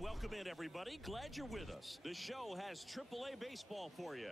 welcome in, everybody. Glad you're with us. The show has AAA baseball for you.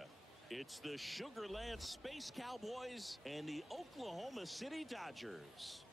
It's the Sugar Land Space Cowboys and the Oklahoma City Dodgers.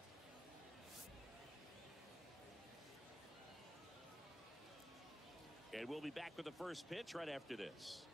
And we'll be back with the first pitch right after this.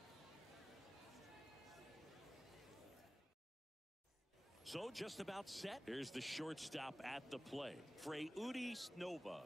So just about set. Here's the shortstop at the play. Freudis Nova.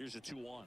Here's a 2-1.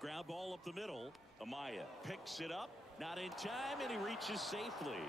Ground ball up the middle. Amaya picks it up. Not in time, and he reaches safely.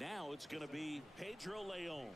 Now it's going to be Pedro Leon.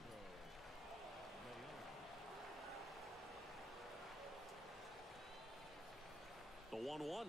The 1-1.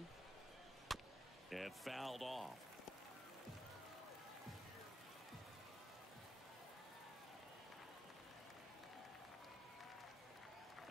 And fouled off.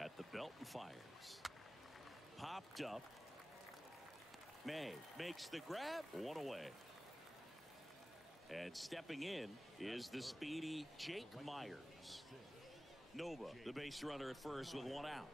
At the belt and fires. Popped up. May makes the grab. One away. And stepping in is the speedy Jake Myers. Nova, the base runner at first with one out.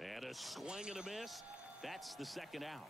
And a swing and a miss. That's the second out.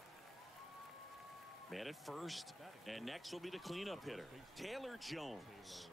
Man at first. And next will be the cleanup hitter, Taylor Jones.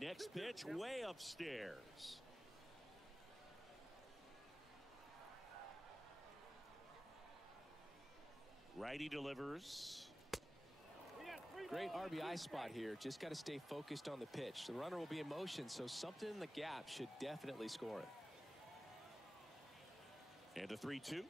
Next pitch way upstairs. Righty delivers. Great RBI spot here. Just got to stay focused on the pitch. The runner will be in motion, so something in the gap should definitely score it. And a 3 2.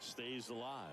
Stays alive.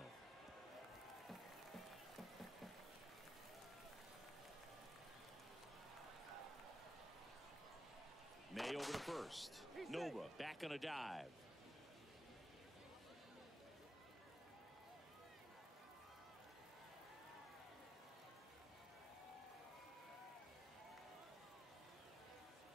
May over to first. Nova back on a dive.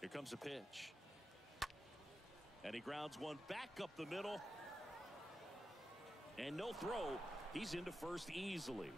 Here comes a pitch. And he grounds one back up the middle. And no throw. He's into first easily.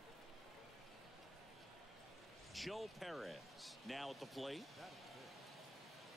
Joe Perez now at the plate.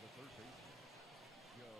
The third baseman, Joe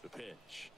Perez. The pitch.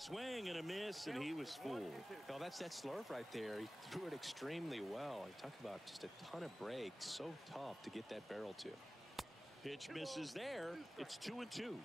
Swing and a miss, and he was fooled. Oh, that's that slurve right there. He threw it extremely well. I talk about just a ton of breaks. So tough to get that barrel to. Pitch misses there. It's two and two.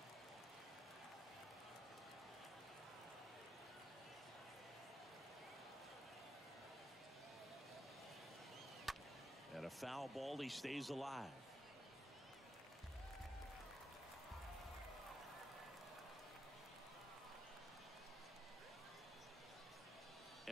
And a foul ball. He stays alive.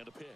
And a pitch.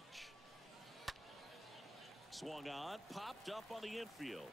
Swung on, popped up on the infield.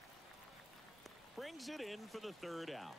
Brings it in for the third out.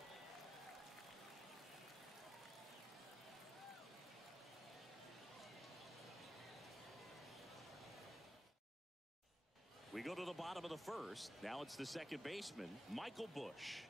We go to the bottom of the first. Now it's the second baseman, Michael Busch.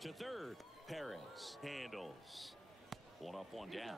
To third, Perez handles. One up, one down.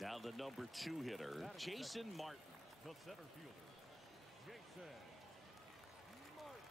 Now the number two hitter, Jason Martin. The center fielder, Jason Martin.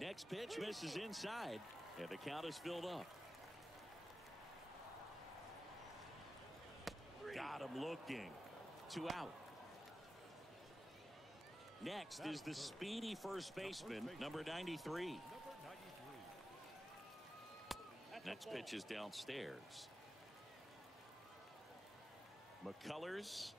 Next pitch misses inside, and the count is filled up. Got him looking. Two out. Next is the speedy first baseman, number 93. Next pitch is downstairs. McCullers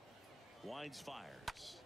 winds fires.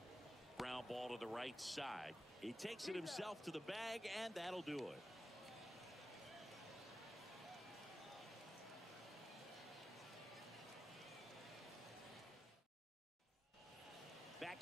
Ground ball to the right side. He takes it himself to the bag, and that'll do it.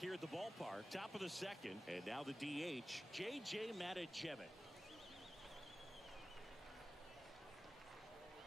Here at the ballpark. Top of the second. And now the DH, J.J. Matijevic.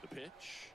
The pitch.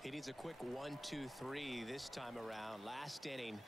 He needs a quick one, two, three this time around. Last inning,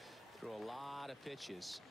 threw a lot of pitches.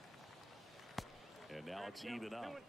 And now it's even up.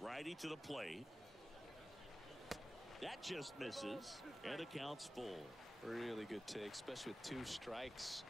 Righty to the plate. That just misses. And accounts full. Really good take, especially with two strikes.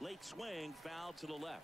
Late swing, foul to the left.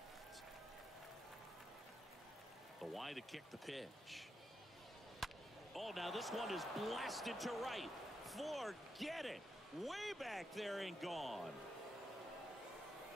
The wide to kick the pitch. Oh, now this one is blasted to right. Forget it. Way back there and gone.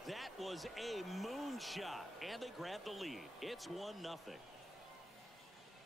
That was a moonshot, and they grab the lead. It's 1 nothing.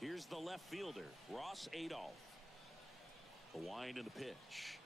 Here's the left fielder, Ross Adolph. The wind and the pitch.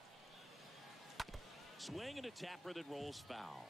Swing and a tapper that rolls foul.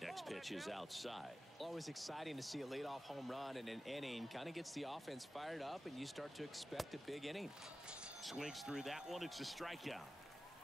Next pitch is outside. Always exciting to see a leadoff home run in an inning. Kind of gets the offense fired up, and you start to expect a big inning. Swings through that one. It's a strikeout.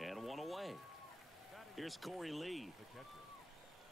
And one away. Here's Corey Lee. The catcher,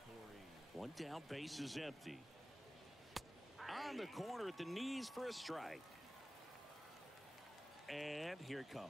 Corey. One down, base is empty. On the corner at the knees for a strike. And here it comes.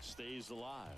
Stays alive.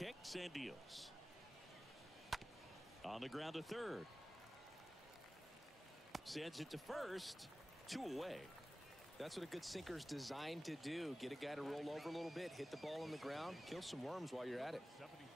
Kicks and deals. On the ground to third. Sends it to first. Two away. That's what a good sinker is designed to do. Get a guy to roll over a little bit, hit the ball on the ground, kill some worms while you're at it. 74.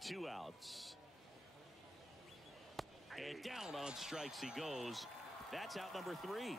Two outs. And down on strikes he goes. That's out number three.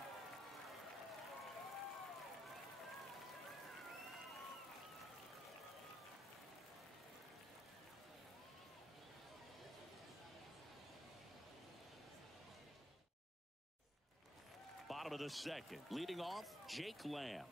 Bottom of the second. Leading off, Jake Lamb.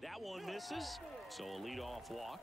That one misses. So a leadoff walk.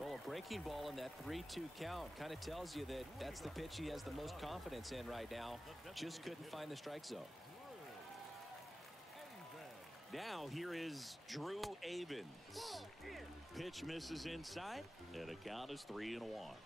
Well, a breaking ball in that 3-2 count kind of tells you that that's the pitch he has the most confidence in right now. Just couldn't find the strike zone. Now here is Drew Avans. Pitch misses inside, and a count is three and one.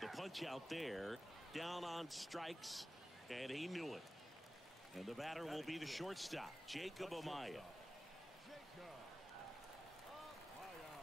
The punch out there, down on strikes, and he knew it. And the batter will be the shortstop, Jacob Amaya. Jacob Amaya.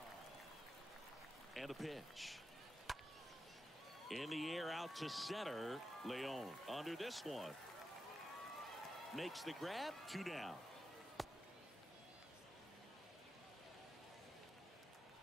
And a pitch. In the air out to center. Leon under this one. Makes the grab. Two down.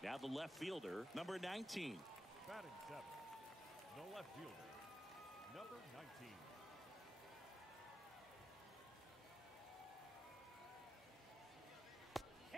Now the left fielder, number 19. Batting seven. The left fielder, number 19.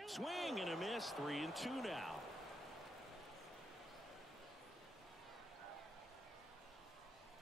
Swing and a miss. Three and two now.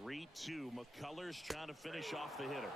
Three two. McCullers trying to finish off the hitter.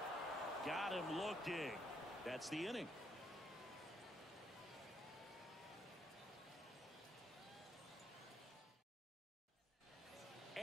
Got him looking. That's the inning.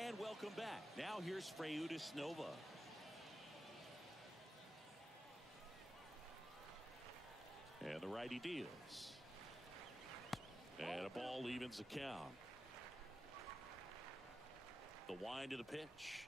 And welcome back. Now here's Freudis Nova. And the righty deals. And a ball evens the count. The wind of the pitch.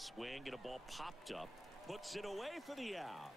Swing and a ball popped up. Puts it away for the out.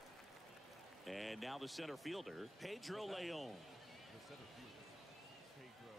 And now the center fielder, Pedro Leon. The center fielder, Pedro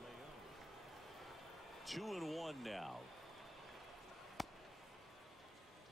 Leon. Two and one now.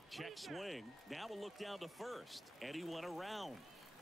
Check swing. Now we'll look down to first. And he went around.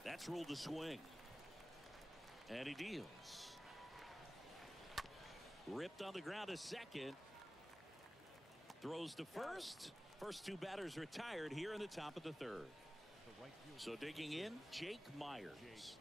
That's ruled a swing. And he deals. Ripped on the ground a second. Throws to first. First two batters retired here in the top of the third. The right fielder, So digging in, Jake Myers. Myers.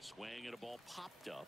Swing and a ball popped up.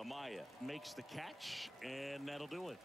Amaya makes the catch, and that'll do it.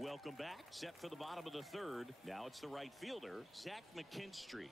Welcome back. Set for the bottom of the third. Now it's the right fielder, Zach McKinstry.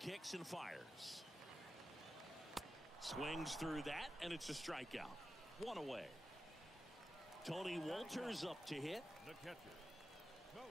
Kicks and fires. Swings through that, and it's a strikeout. One away. Tony Walters up to hit. The catcher.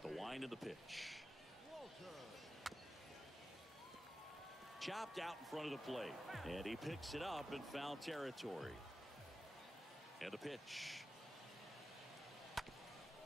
The wind of the pitch. Walters. Chopped out in front of the plate. And he picks it up in foul territory. And a pitch.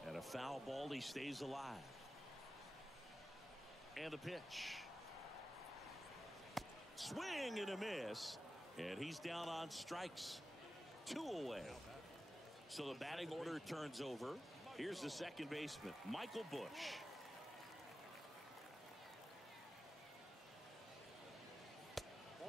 And a foul ball. He stays alive. And a pitch. Swing and a miss. And he's down on strikes. Two away. So the batting order turns over. Here's the second baseman, Michael Busch.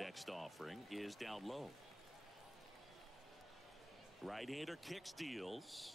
Next offering is down low. Right-hander kicks deals.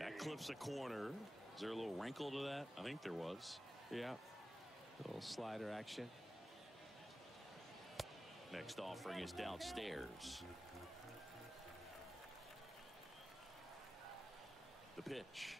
That clips a corner. Is there a little wrinkle to that? I think there was. Yeah. Little slider action. Next offering is downstairs. The pitch.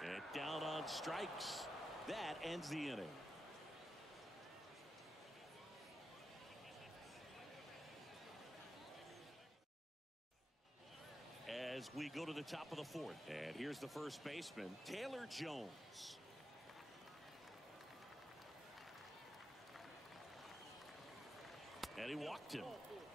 And down on strikes. That ends the inning. As we go to the top of the fourth. And here's the first baseman, Taylor Jones. And he walked him.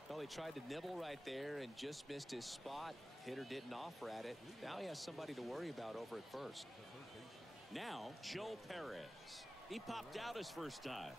Well, he tried to nibble right there and just missed his spot. Hitter didn't offer at it. Now he has somebody to worry about over at first. Now, Joe Perez. He popped out his first time.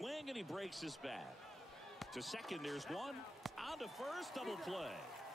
Swing and he breaks his bat. To second, there's one. On to first, double play.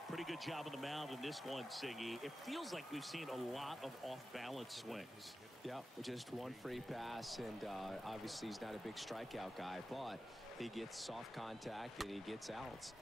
Pretty good job on the mound in this one, Siggy. It feels like we've seen a lot of off-balance swings. Yeah, just one free pass, and uh, obviously he's not a big strikeout guy, but he gets soft contact and he gets outs.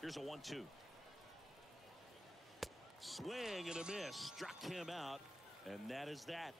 Here's a one-two. Swing and a miss. Struck him out. And that is that.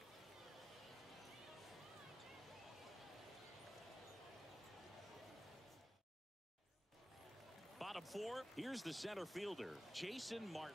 Bottom four. Here's the center fielder, Jason Martin.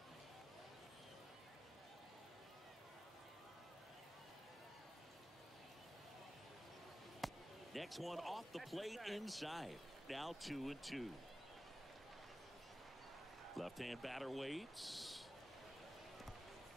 Next one off the plate inside. Now two and two. Left-hand batter waits.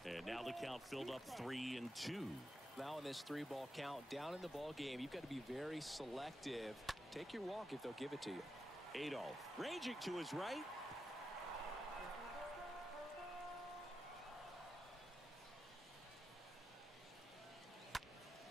And now the count filled up three and two. Now in this three ball count, down in the ball game, you've got to be very selective. Take your walk if they'll give it to you. Adolph ranging to his right.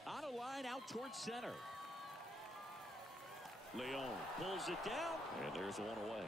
On a line out towards center. Leon pulls it down, and there's one away.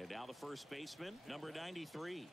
And now the first baseman, number 93.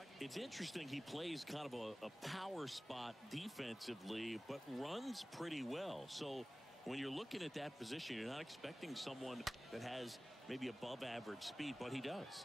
Number 90. It's interesting he plays kind of a, a power spot defensively, but runs pretty well. So when you're looking at that position, you're not expecting someone that has maybe above average speed, but he does.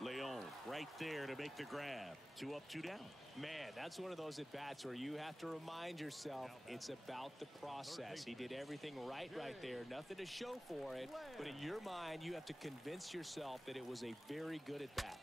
Leon right there to make the grab. Two up, two down. Man, that's one of those at bats where you have to remind yourself it's about the process. He did everything right right there, nothing to show for it, but in your mind, you have to convince yourself that it was a very good at bat.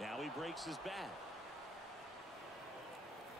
Now he breaks his bat.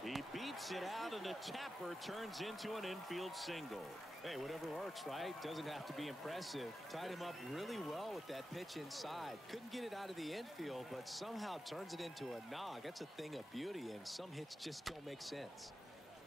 He beats it out, and the tapper turns into an infield single. Hey, whatever works, right? Doesn't have to be impressive. Tied him up really well with that pitch inside. Couldn't get it out of the infield, but somehow turns it into a nog. That's a thing of beauty, and some hits just don't make sense.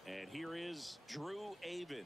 And here is Drew Avans.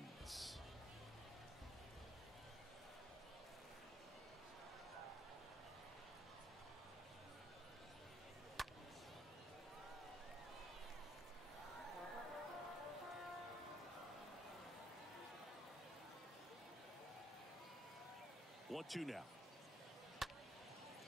One two now.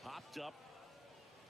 Popped up.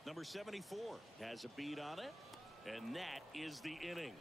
Number 74 has a beat on it. And that is the inning.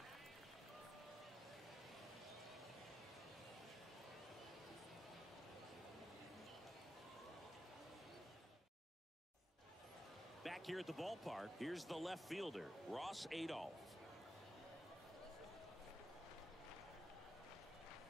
Back here at the ballpark, here's the left fielder, Ross Adolph.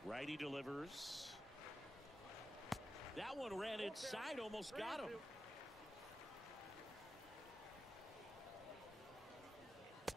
Righty delivers. That one ran inside, almost got him.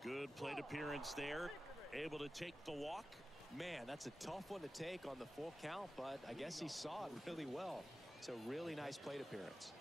Good plate appearance there. Able to take the walk. Man, that's a tough one to take on the full count, but I guess he saw it really well. It's a really nice plate appearance.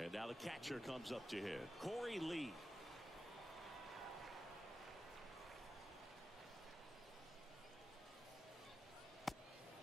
And now the catcher comes up to hit. Corey Lee.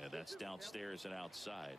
And that's downstairs and outside.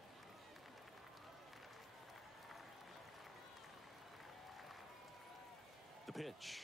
Pitch.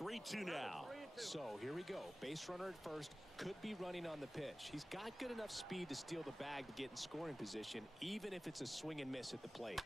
3-2 now. So here we go. Base runner at first. Could be running on the pitch. He's got good enough speed to steal the bag to get in scoring position, even if it's a swing and miss at the plate.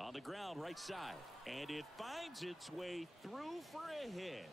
On the ground, right side. And it finds its way through for a hit.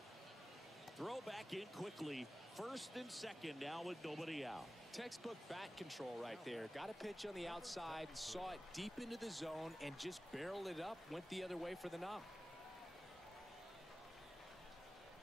Throw back in quickly. First and second now with nobody out. Textbook bat control right there. Got a pitch on the outside, saw it deep into the zone, and just barreled it up, went the other way for the knock.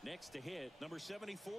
Next to hit, number 74.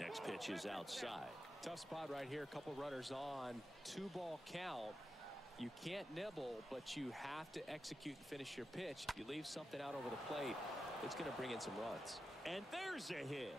Next pitch is outside. Tough spot right here. A couple runners on. Two ball count. You can't nibble, but you have to execute and finish your pitch. If you leave something out over the plate, it's going to bring in some runs. And there's a hit.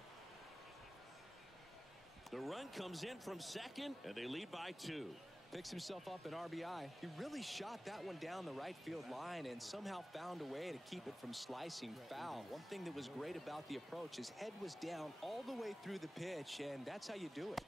The run comes in from second, and they lead by two. Picks himself up an RBI. He really shot that one down the right field line and somehow found a way to keep it from slicing foul. One thing that was great about the approach, his head was down all the way through the pitch, and that's how you do it.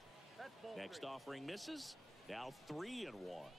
Next offering misses. Now three and one.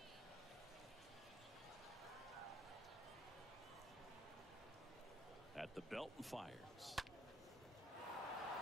At the belt and fires.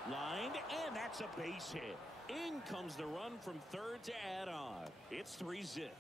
Lined, and that's a base hit. In comes the run from third to add on. It's three zip.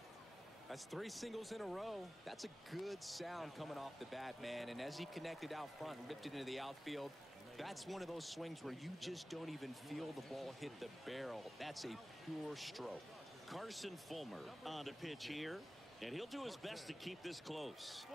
That's three singles in a row. That's a good sound coming off the bat, man. And as he connected out front and ripped it into the outfield, that's one of those swings where you just don't even feel the ball hit the barrel. That's a pure stroke. Carson Fulmer on the pitch here, and he'll do his best to keep this close.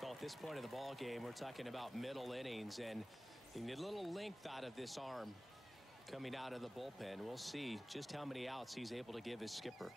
Well, at this point in the ball game, we're talking about middle innings, and you need a little length out of this arm coming out of the bullpen. We'll see just how many outs he's able to give his skipper.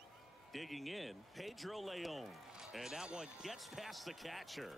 Digging in, Pedro Leon. And that one gets past the catcher.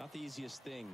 Not the easiest thing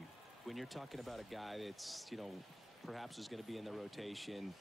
when you're talking about a guy that's, you know, perhaps is going to be in the rotation,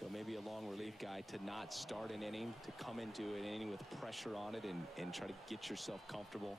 you know, maybe a long relief guy, to not start an inning, to come into an inning with pressure on it and, and try to get yourself comfortable.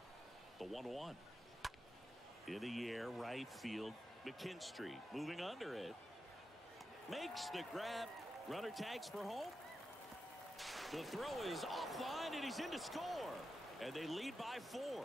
The 1 1. In the air, right field. McKinstry moving under it. Makes the grab. Runner tags for home. The throw is offline, and he's in to score. And they lead by four.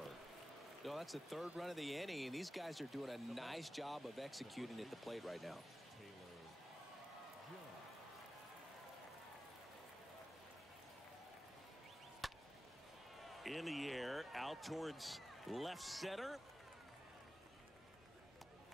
No, that's the third run of the inning, and these guys are doing a nice job of executing at the plate right now. In the air, out towards left center.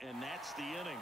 And that's the inning.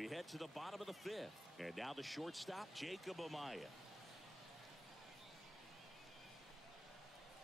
We head to the bottom of the fifth. And now the shortstop, Jacob Amaya.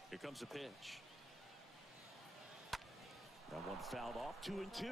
Here comes the pitch. That one fouled off, two and two.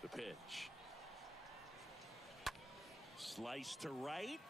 The pitch. Slice to right.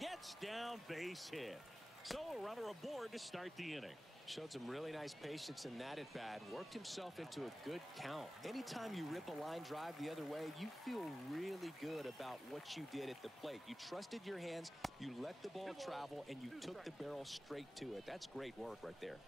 Gets down base hit. So a runner aboard to start the inning. Showed some really nice patience in that at bat. Worked himself into a good count. Anytime you rip a line drive the other way, you feel really good about what you did at the plate. You trusted your hands, you let the ball travel, and you took the barrel straight to it. That's great work right there.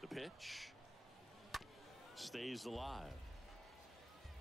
The pitch stays alive.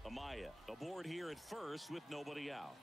Amaya aboard here at first with nobody out.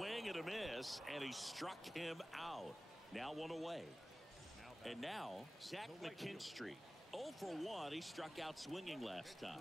Swing and a miss, and he struck him out. Now one away. And now, Zach McKinstry. 0 for 1. He struck out swinging last time.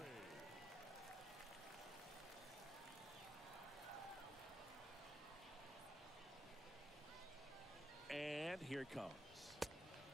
And here comes.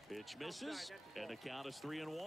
Pitch misses, and the count is 3 and 1.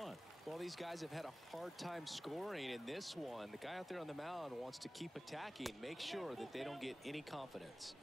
Well, these guys have had a hard time scoring in this one. The guy out there on the mound wants to keep attacking, make sure that they don't get any confidence.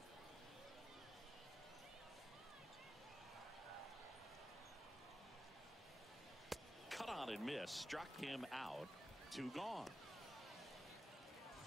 Cut on and miss, struck him out. Two gone.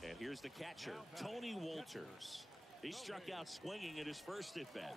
And here's the catcher, Tony Walters. He struck out swinging at his first at bat.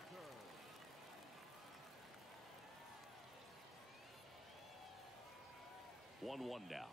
One one now.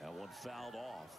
That one fouled off.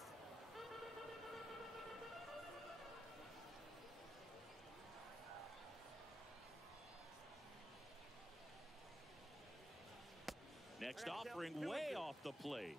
Next offering way off the plate.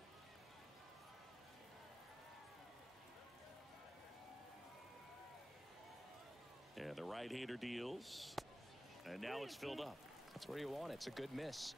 And the right-hander deals. And now it's filled up. That's where you want it. It's a good miss.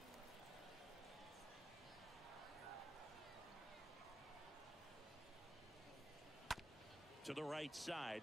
To the right side.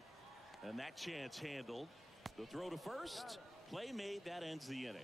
And that chance handled. The throw to first. Play made. That ends the inning.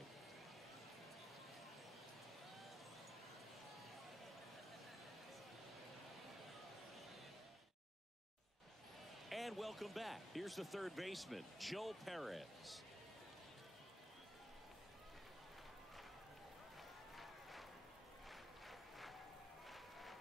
And welcome back. Here's the third baseman, Joe Perez.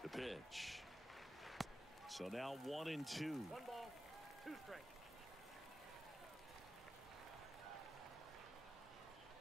The pitch. So now one and two. One ball, two strikes.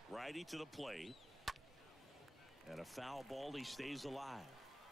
Righty to the plate. And a foul ball. He stays alive.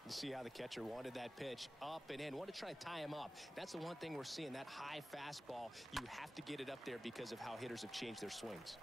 You see how the catcher wanted that pitch up and in. Want to try to tie him up. That's the one thing we're seeing. That high fastball, you have to get it up there because of how hitters have changed their swings.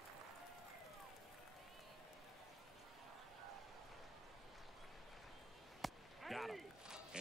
Got him.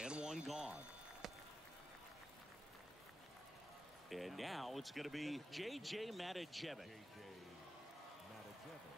And one gone. And now it's going to be J.J. Matijevic. J.J. Matijevic.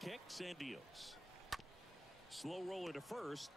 Kicks and deals. Slow roller to first.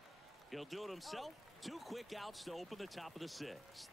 He'll do it himself. Oh. Two quick outs to open the top of the sixth.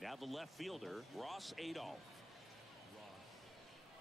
Now the left fielder, Ross Adolph. Ross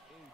Adolph.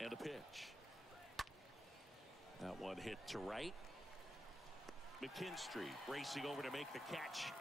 And a pitch. That one hit to right. McKinstry racing over to make the catch.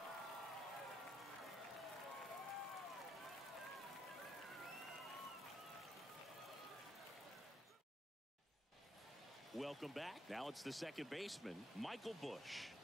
Welcome back. Now it's the second baseman, Michael Busch.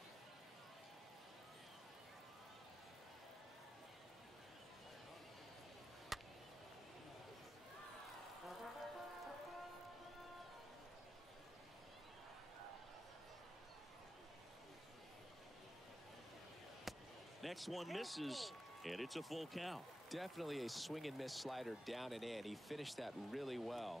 next one misses, and it's a full count. Definitely a swing and miss slider down and in. He finished that really well.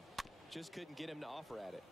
Just couldn't get him to offer at it.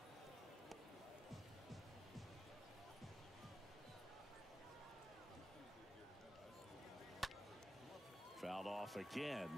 Fouled off again,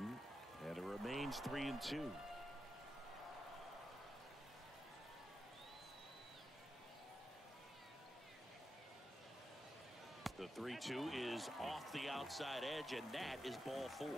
and it remains 3 and 2. 3-2 is off the outside edge, and that is ball four.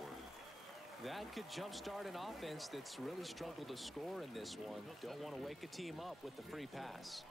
That could jumpstart an offense that's really struggled to score in this one. Don't want to wake a team up with the free pass.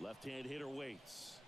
Left-hand hitter waits.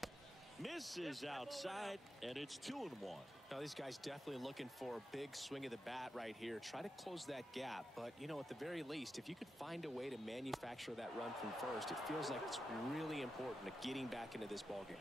Misses outside, and it's two and one. Now, these guys definitely looking for a big swing of the bat right here. Try to close that gap. But, you know, at the very least, if you could find a way to manufacture that run from first, it feels like it's really important to getting back into this ballgame.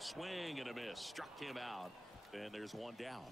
Swing and a miss. Struck him out. And there's one down.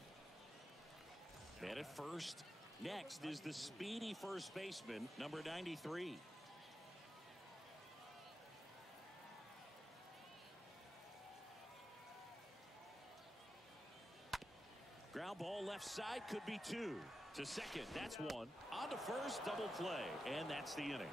Man at first. Next is the speedy first baseman, number 93. Ball left side could be two. To second, that's one. On to first, double play. And that's the inning.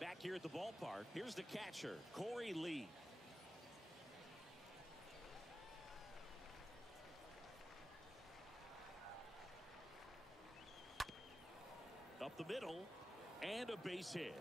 Back here at the ballpark, here's the catcher, Corey Lee. Up the middle, and a base hit.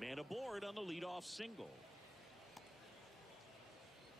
Man aboard on the leadoff single.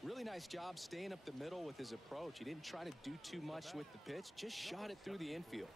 Really nice job staying up the middle with his approach. He didn't try to do too much with the pitch, just shot it through the infield.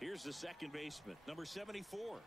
Here's the second baseman, number 74.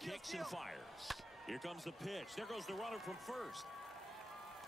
Kicks and fires. Here comes the pitch. There goes the runner from first.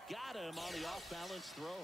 Got him on the off-balance throw.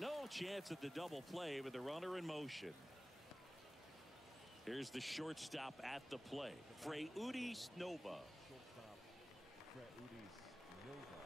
No chance at the double play with the runner in motion. Here's the shortstop at the play. Freudis Nova. Shortstop, Freudis Nova.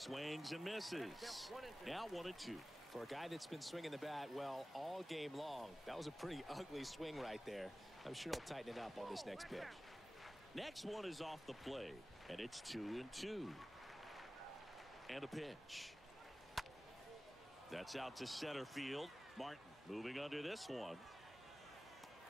Swings and misses. Now one and two. For a guy that's been swinging the bat well all game long, that was a pretty ugly swing right there. I'm sure he'll tighten it up on this next pitch. Next one is off the play, and it's two and two. And a pitch. That's out to center field. Martin moving under this one.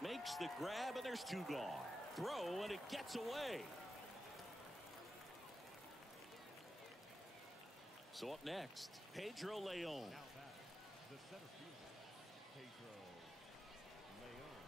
Makes the grab, and there's two gone. Throw, and it gets away. So up next, Pedro Leon. Now back, the center fielder, Pedro Leon.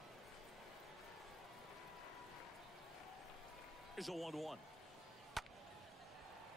Here's a 1 1.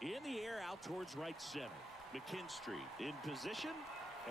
In the air out towards right center. McKinstry in position,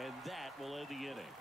and that will end the inning.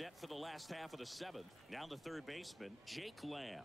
Set for the last half of the seventh. Now the third baseman, Jake Lamb.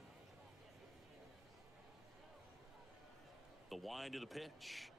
The wind to the pitch.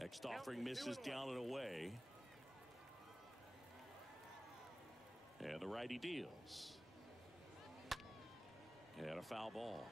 Next offering misses down and away. And the righty deals. And a foul ball.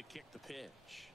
To kick the pitch.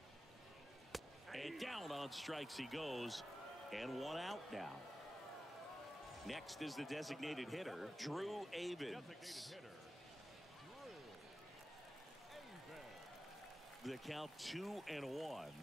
And down on strikes he goes. And one out now. Next is the designated hitter, Drew Avans. Designated hitter, Drew Avans. The count two and one.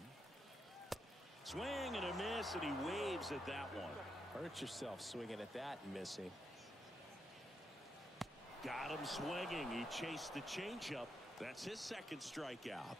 Swing and a miss, and he waves at that one. Hurt yourself swinging at that and missing. Got him swinging. He chased the changeup. That's his second strikeout.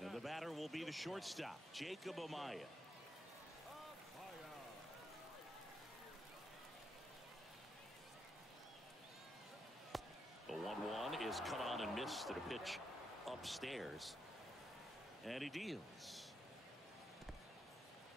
And the batter will be the shortstop, Jacob Amaya. The 1-1 is cut on and missed at a pitch upstairs. And he deals.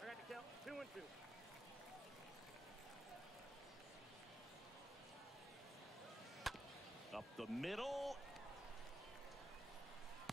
I got the count two and two. Up the middle.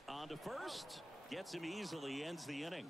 On to first. Gets him easily. Ends the inning.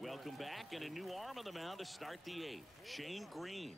Welcome back and a new arm on the mound to start the eighth. Shane Greene.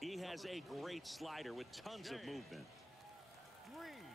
He has a great slider with tons of movement. Greene.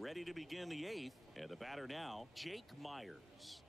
ready to begin the eighth. And the batter now, Jake Myers.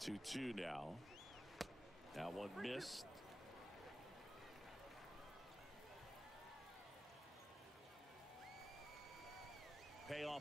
Two two now. That one missed.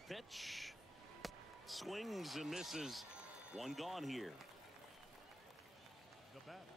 Pitch. Swings and misses. One gone here.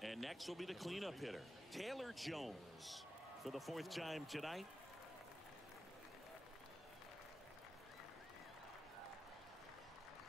And next will be the cleanup hitter, Taylor Jones, for the fourth time tonight.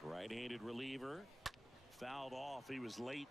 Right-handed reliever. Fouled off. He was late.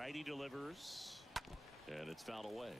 Righty delivers. And it's fouled away.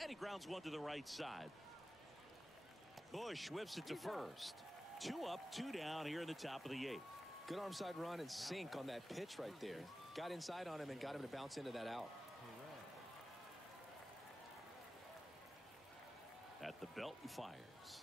And he grounds one to the right side. Busch whips it to first. Two up, two down here in the top of the eighth. Good arm side run and sink on that pitch right there. Got inside on him and got him to bounce into that out. At the belt and fires.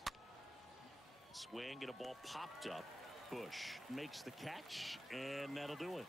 Swing and a ball popped up. Busch makes the catch, and that'll do it.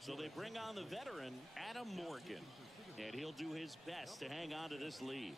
So they bring on the veteran, Adam Morgan, and he'll do his best to hang on to this lead.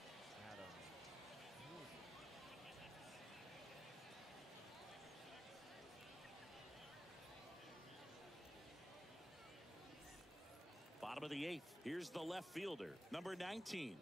Bottom of the eighth. Here's the left fielder, number 19.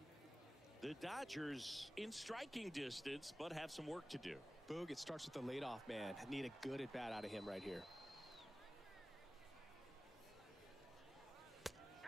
The Dodgers in striking distance, but have some work to do. Boog, it starts with the leadoff man. Need a good at bat out of him right here.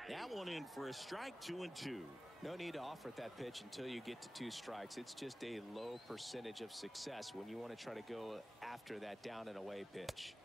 That one in for a strike, two and two. No need to offer at that pitch until you get to two strikes. It's just a low percentage of success when you want to try to go after that down and away pitch.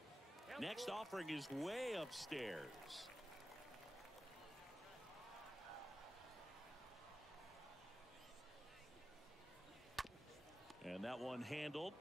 Next offering is way upstairs. And that one handled.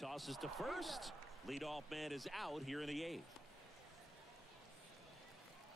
Tosses to first. Leadoff man is out here in the eighth.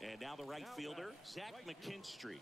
And now the right Now fielder, back, Zach right McKinstry.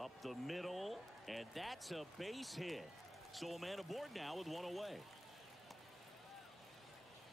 Up the middle, and that's a base hit. So a man aboard now with one away.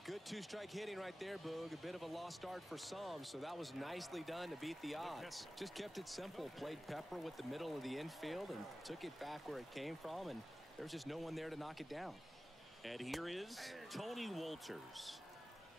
Good two-strike hitting right there, Boog. A bit of a lost start for some, so that was nicely done to beat the odds. Just kept it simple. Played Pepper with the middle of the infield and took it back where it came from, and there was just no one there to knock it down. And here is Tony Walters.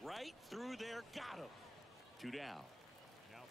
Right through there, got him. Two down.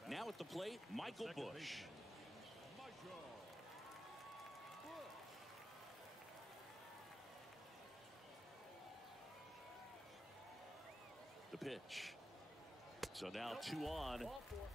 Now. At the plate, Michael Busch. baseman, Michael Busch. The pitch. So now two on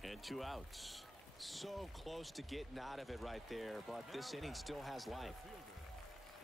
and two outs. So close to getting out of it right there, but this inning still has life.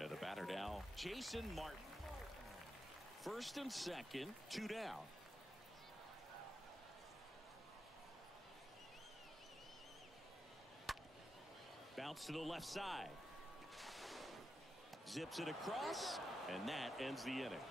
And the batter now, Jason Martin. First and second, two down. Bounce to the left side. Zips it across, and that ends the inning.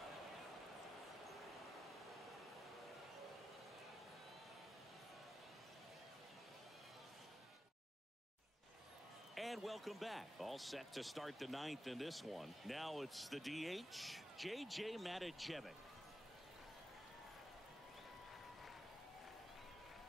And welcome back. All set to start the ninth in this one. Now it's the DH, J.J. Matijevic.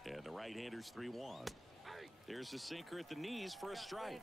And the right-hander's 3-1. There's a sinker at the knees for a strike.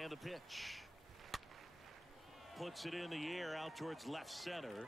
And the pitch. Puts it in the air out towards left center.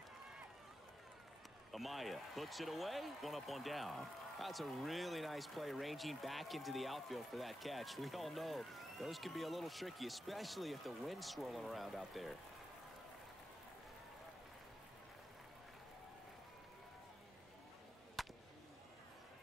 Amaya puts it away. One up, one down. That's a really nice play ranging back into the outfield for that catch. We all know those can be a little tricky, especially if the wind's swirling around out there.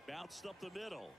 Bounced up the middle.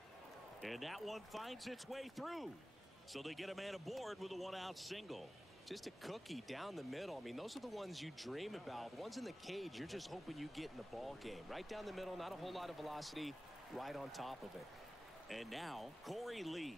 And that one finds its way through. So they get a man aboard with a one-out single. Just a cookie down the middle. I mean, those are the ones you dream about. The ones in the cage, you're just hoping you get in the ball game. Right down the middle, not a whole lot of velocity, right on top of it. And now Korey Lee.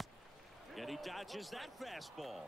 And he dodges that fastball.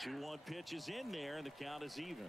Two one pitch is in there and the count is even.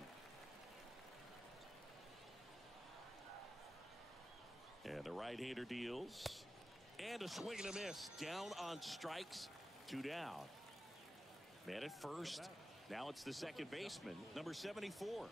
And the right-hander deals. And a swing and a miss. Down on strikes. Two down. Man at first now it's the second baseman, number 74.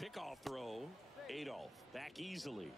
Pickoff throw. Adolph back easily.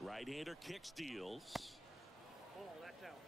Right-hander kicks deals. Oh, that's out.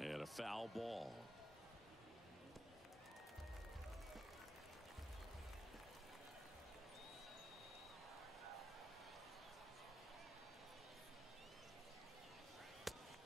And a foul ball.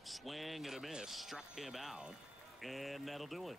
Swing and a miss. Struck him out. And that'll do it.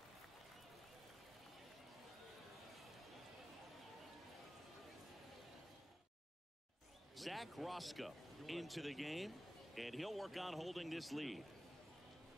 Zach Roscoe into the game, and he'll work on holding this lead.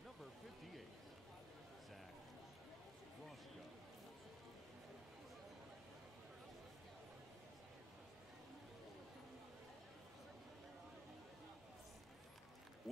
Number 58, Zach Roscoe.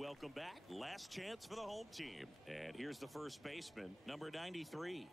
Welcome back. Last chance for the home team. And here's the first baseman, number 93.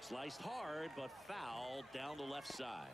Sliced hard, but foul down the left side.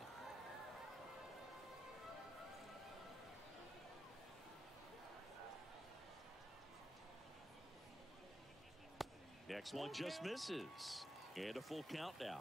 Next one just misses. And a full count now.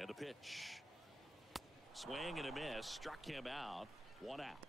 And a pitch. Swing and a miss. Struck him out. One out.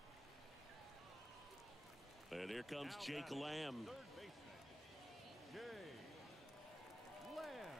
And here comes Now Jake Lamb. Third baseman, Jay Lamb.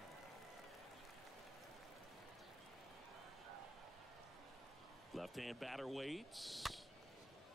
Left-hand batter waits.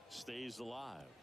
Stays alive.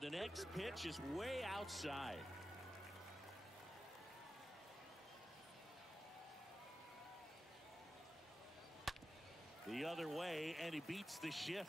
And the next pitch is way outside. The other way, and he beats the shift.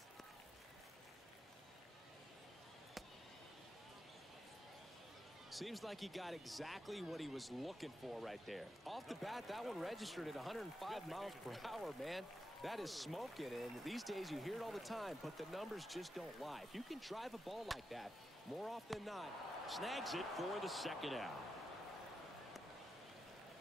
Seems like he got exactly what he was looking for right there. Off the bat, that one registered at 105 miles per hour, man. That is smoking, and these days you hear it all the time, but the numbers just don't lie. If you can drive a ball like that, more often than not, Snags it for the second out.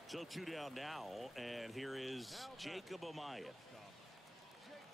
So two down now, and here is Jacob Amaya. Jacob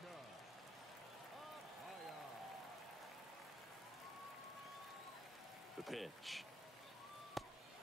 Amaya. The pitch.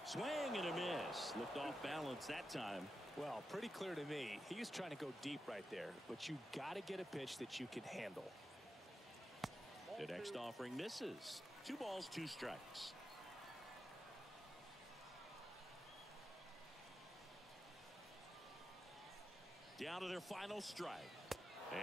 Swing and a miss. Looked off balance that time. Well, pretty clear to me, he was trying to go deep right there, but you got to get a pitch that you can handle. The next offering misses. Two balls, two strikes. Down to their final strike.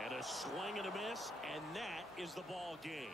And a swing and a miss, and that is the ball game.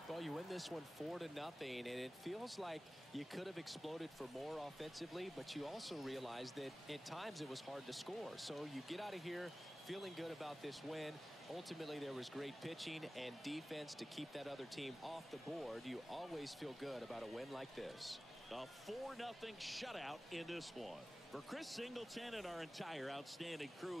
Well, you win this one four to nothing, and it feels like you could have exploded for more offensively, but you also realize that at times it was hard to score. So you get out of here feeling good about this win. Ultimately, there was great pitching and defense to keep that other team off the board. You always feel good about a win like this. A 4 nothing shutout in this one. For Chris Singleton and our entire outstanding crew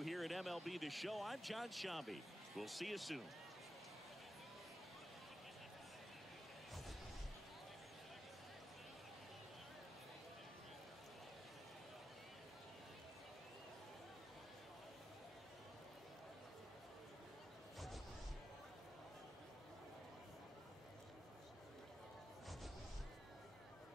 here at MLB The Show, I'm Jon Sciambi. We'll see you soon.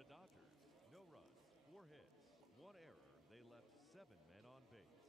The Dodgers, no runs, four hits, one error. They left seven men on base.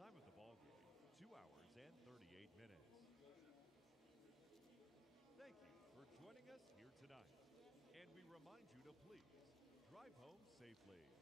Time of the ball game, two hours and 38 minutes. Thank you for joining us here tonight. And we remind you to please drive home safely.